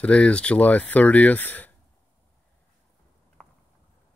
Today is July 30th.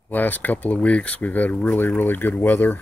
Last couple of weeks we've had really, really good weather.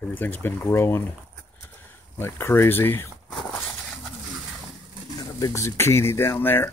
Everything's been growing like crazy. Got a big zucchini down there.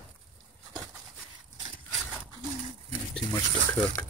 Not too much to cook.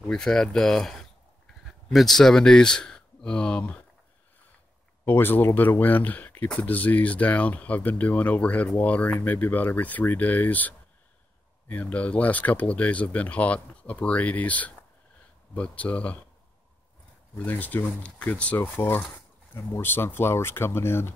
We've had uh, mid 70s. Um, always a little bit of wind, keep the disease down. I've been doing overhead watering maybe about every three days. And uh, the last couple of days have been hot, upper 80s. But uh, everything's doing good so far. Got more sunflowers coming in.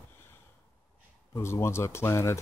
Those are the ones I planted.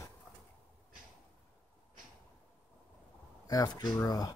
After uh,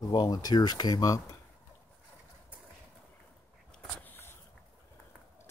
the volunteers came up.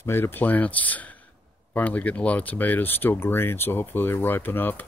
Tomato plants, finally getting a lot of tomatoes, still green, so hopefully they ripen up.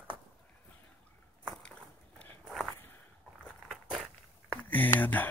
And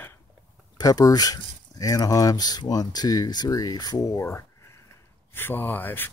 peppers, Anaheim's, one, two, three, four, five.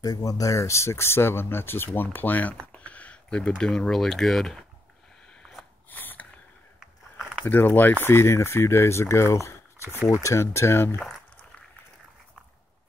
Big one there, six, seven, that's just one plant. They've been doing really good. I did a light feeding a few days ago. It's a 41010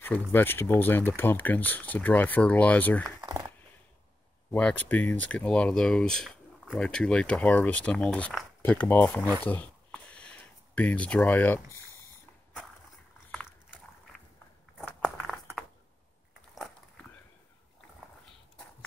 for the vegetables and the pumpkins. It's a dry fertilizer. Wax beans, getting a lot of those. Probably too late to harvest them. I'll just pick them off and let the beans dry up.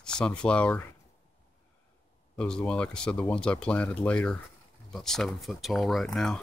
Sunflower. Those are the ones, like I said, the ones I planted later about seven foot tall right now.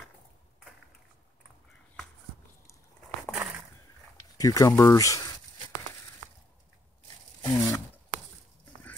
Cucumbers. Hmm. And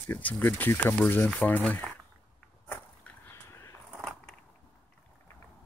getting some good cucumbers in finally.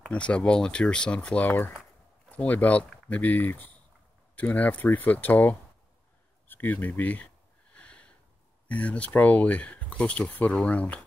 That's that volunteer sunflower. It's only about maybe two and a half, three foot tall. Excuse me, V. And it's probably close to a foot around.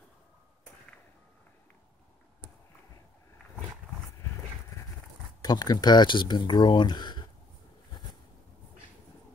pumpkin patch has been growing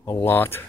a lot.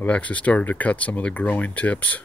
I've actually started to cut some of the growing tips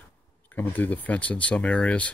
coming through the fence in some areas.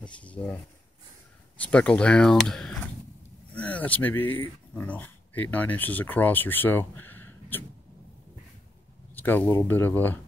This is a speckled hound. Eh, that's maybe, I don't know, eight, nine inches across or so. it's got a little bit of a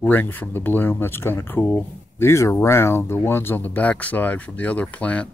ring from the bloom. That's kind of cool. These are round. The ones on the backside from the other plant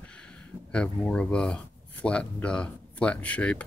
have more of a flattened, uh, flattened shape.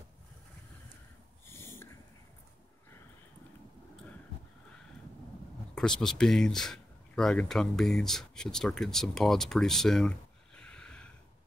Christmas beans, dragon tongue beans. Should start getting some pods pretty soon.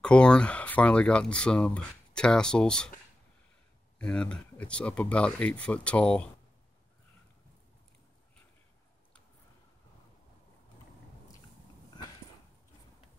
Corn, finally gotten some tassels and it's up about eight foot tall.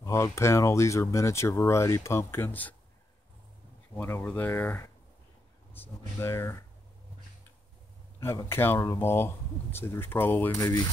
Hog panel. These are miniature variety pumpkins. One over there, some in there. I haven't counted them all. I'd say there's probably maybe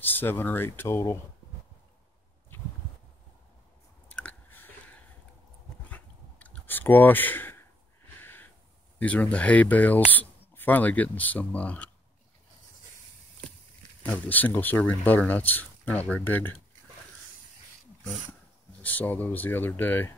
seven or eight total. Squash. These are in the hay bales. Finally getting some uh, of the single serving butternuts. They're not very big. But I just saw those the other day.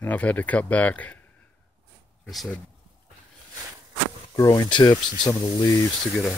And I've had to cut back, like I said, growing tips and some of the leaves to get a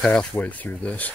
pathway through this.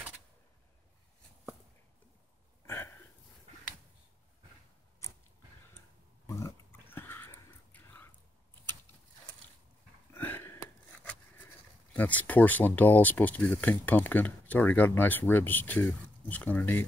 That's porcelain doll, supposed to be the pink pumpkin. It's already got nice ribs too. It's kind of neat.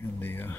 And the uh,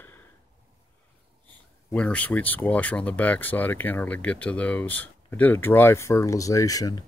winter sweet squash are on the back side. I can't hardly get to those. I did a dry fertilization,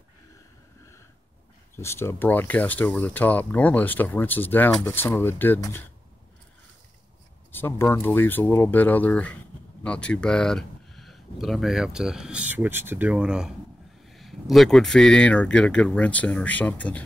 just uh, broadcast over the top. Normally stuff rinses down, but some of it didn't. Some burned the leaves a little bit, other not too bad. But I may have to switch to doing a liquid feeding or get a good rinse in or something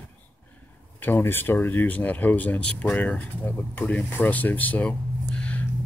Tony started using that hose end sprayer. That looked pretty impressive, so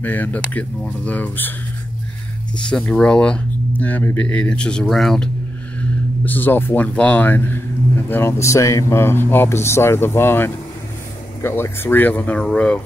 may end up getting one of those. It's a Cinderella, yeah, maybe eight inches around. This is off one vine, and then on the same uh, opposite side of the vine, got like three of them in a row.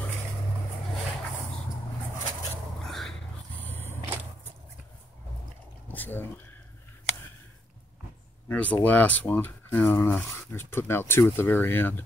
So there's the last one. I don't know. There's putting out two at the very end.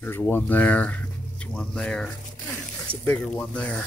There's one there. There's one there. That's a bigger one there.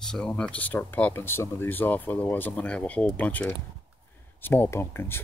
So I'm gonna have to start popping some of these off. Otherwise, I'm gonna have a whole bunch of small pumpkins.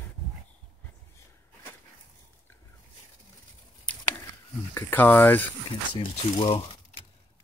And Kakai's. Can't see them too well.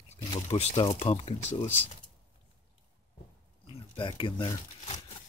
It's kind of a bush style pumpkin, so it's back in there.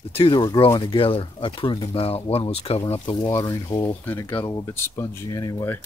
The two that were growing together, I pruned them out. One was covering up the watering hole and it got a little bit spongy anyway.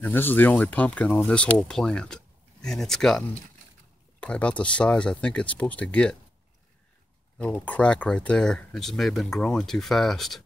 And this is the only pumpkin on this whole plant. And it's gotten probably about the size I think it's supposed to get. A little crack right there. It just may have been growing too fast.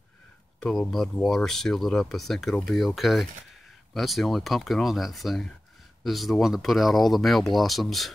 Put a little mud and water, sealed it up. I think it'll be okay. That's the only pumpkin on that thing. This is the one that put out all the male blossoms.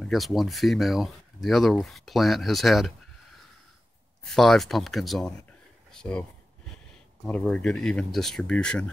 I guess one female. The other plant has had five pumpkins on it. So not a very good even distribution.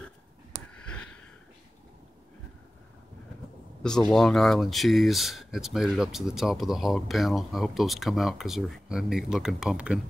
This is a Long Island cheese. It's made it up to the top of the hog panel. I hope those come out because they're a neat looking pumpkin.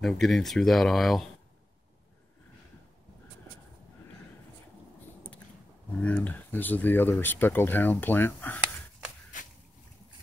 No getting through that aisle. And this is the other speckled hound plant.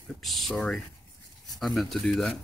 Oops, sorry. I meant to do that.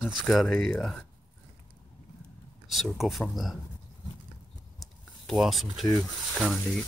And that's got a uh, circle from the blossom too. It's kind of neat.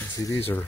And see, these are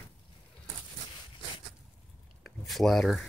flatter,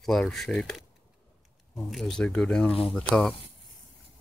flatter shape as they go down and on the top.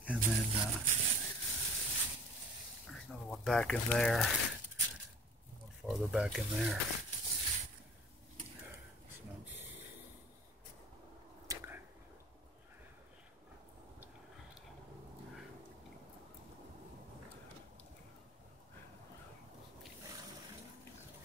And then uh, there's another one back in there, one farther back in there.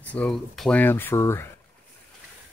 So the plan for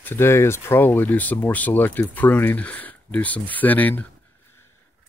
today is probably do some more selective pruning, do some thinning.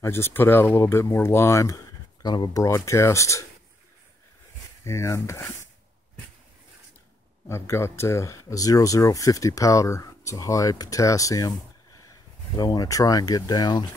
I just put out a little bit more lime, kind of a broadcast. And I've got uh, a 0050 powder. It's a high potassium that I want to try and get down.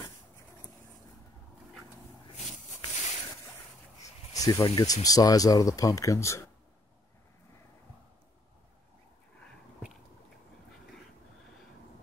See if I can get some size out of the pumpkins.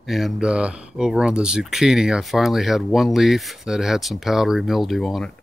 And uh, over on the zucchini, I finally had one leaf that had some powdery mildew on it.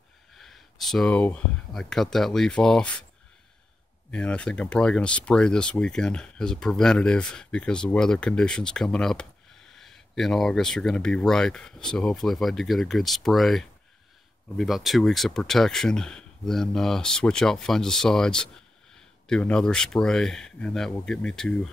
So I cut that leaf off. And I think I'm probably going to spray this weekend as a preventative because the weather conditions coming up in August are going to be ripe. So hopefully if I do get a good spray, it'll be about two weeks of protection. Then uh, switch out fungicides, do another spray, and that will get me to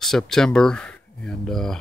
September and uh,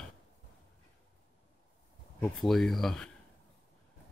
hopefully uh,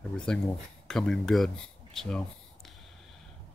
everything will come in good. So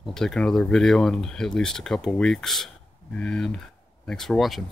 I'll take another video in at least a couple weeks and thanks for watching.